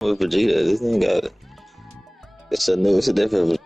with Vegeta. This thing got it. it's a new, it's a different.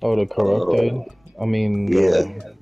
Oh, the corrupted. I mean, Yeah. the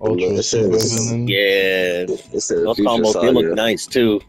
ultra It super says- villain. Yeah, It's a those combos they look nice too.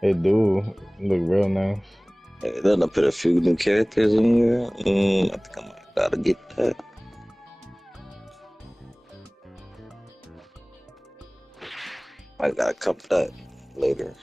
They do look real nice. Hey, They're gonna put a few new characters in here. Mm, I think I might gotta get that. I gotta cover that later.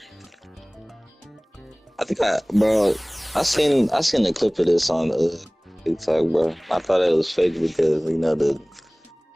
I think I, bro, I seen I seen a clip of this on uh, TikTok, bro. I thought it was fake because you know the,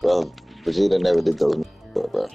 bro, Vegeta never did those, bro.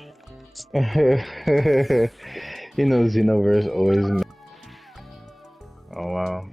you know, Xenoverse always. Oh wow.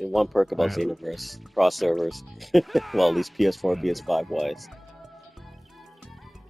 And one perk about Yeah. Xenoverse cross servers. well, at least PS4, and PS5 wise.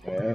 Yeah.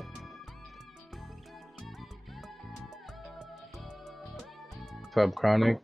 What's up, Chronic?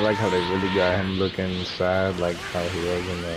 I like how they really got him looking sad, like how he was in the,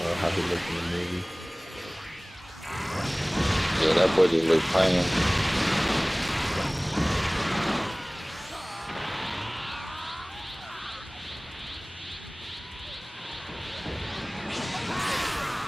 or how he looked in the movie. Yeah, that boy just look plain.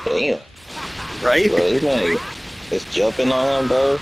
Damn, Right? bro, it's like it's jumping on him, bro.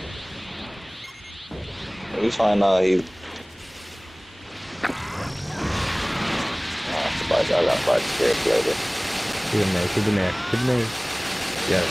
We find out he. Oh, somebody got that fight script later. Keep him there, keep him there, keep him there. Yes.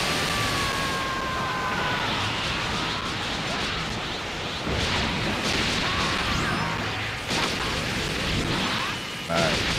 Nice.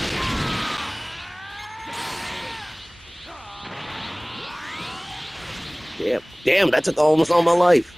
Damn, damn, that took almost all my life.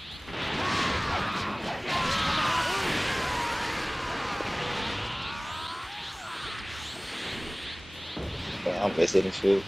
I'm and shit.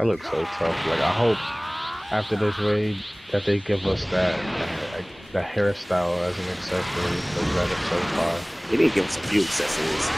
That looks so tough. Like I hope after this raid that they give us that like, the hairstyle as an accessory because that is so far. They didn't give us a few accessories.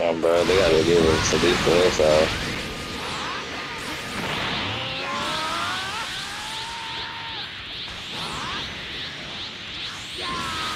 Um, bro, they gotta give us at least the hairstyle.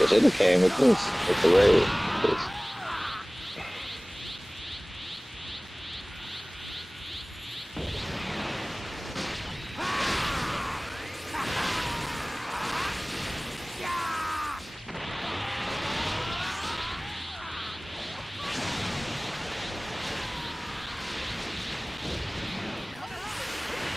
They should have came with this, with the raid. This.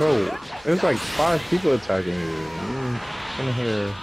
Bro, there's like five people attacking you. Mm, in here.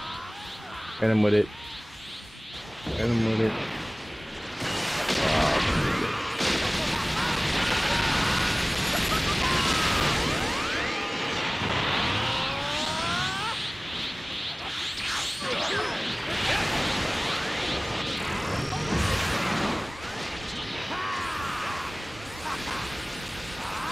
Hit him with it. Hit him with it.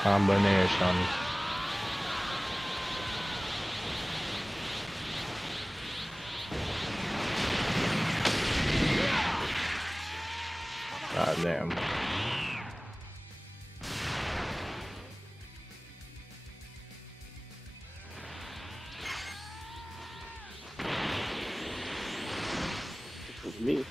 Combination. God damn. It was me.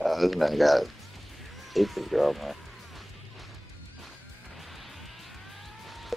Oh, this man got super girl, man.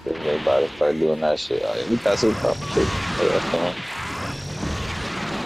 This everybody start doing that shit. Yeah, we got super power too. Yeah, that's fine.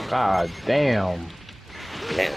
God damn. Damn.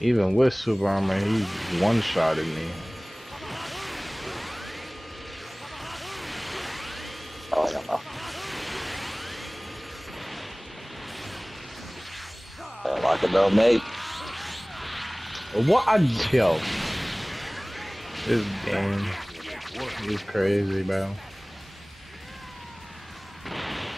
Even with super armor, he one shotted me. Oh, I don't know. Lock it up, mate. What a yo. This game is crazy, bro.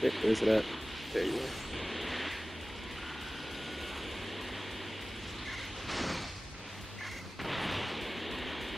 Wait, Where's it at? There you are.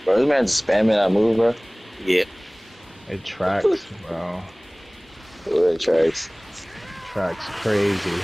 Bro, this man's spamming that move, bro. Yeah. It tracks, bro. Really tracks. Tracks crazy.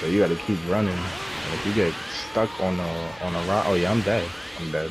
So you gotta keep running. And if you get stuck on a on a rock, oh yeah, I'm dead. I'm dead.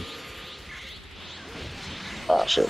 Oh, shit.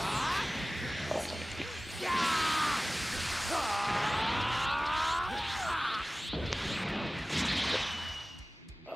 Uh,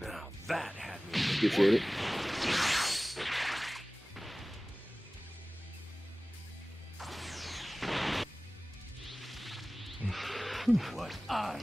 Now that had me. appreciate it. What I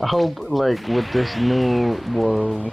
I hope like with this new well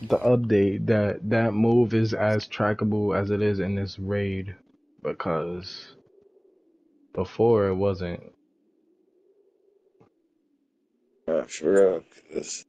the update that that move is as trackable as it is in this raid because before it wasn't. Yeah, for real. 'cause-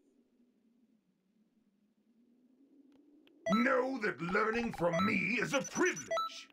know that learning from me is a privilege.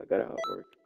I got it how it worked.